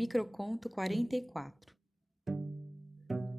Microconto 44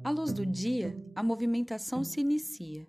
À luz do dia, a movimentação se inicia,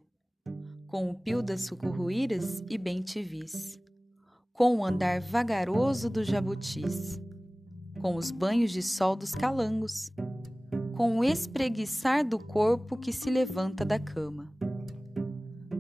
com o pio das sucurruíras e bem-te-vis, com o andar vagaroso dos jabutis, com os banhos de sol dos calangos, com o espreguiçar do corpo que se levanta da cama.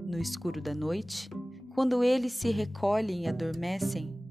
No escuro da noite, quando eles se recolhem e adormecem,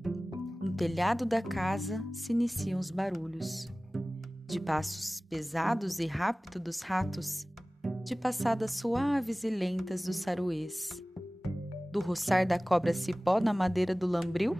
telhado da casa se iniciam os barulhos. De passos pesados e rápidos dos ratos, de passadas suaves e lentas dos saruês, do roçar da cobra cipó na madeira do lambril,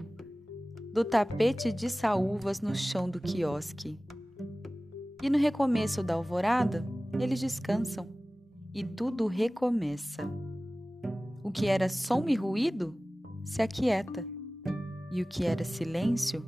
do tapete de saúvas no chão do quiosque. E no recomeço da alvorada, eles descansam e tudo recomeça. O que era som e ruído se aquieta e o que era silêncio,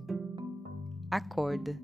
acorda.